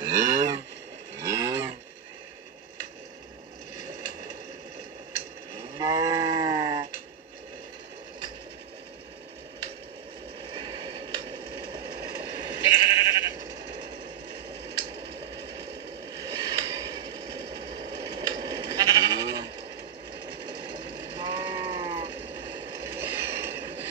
No.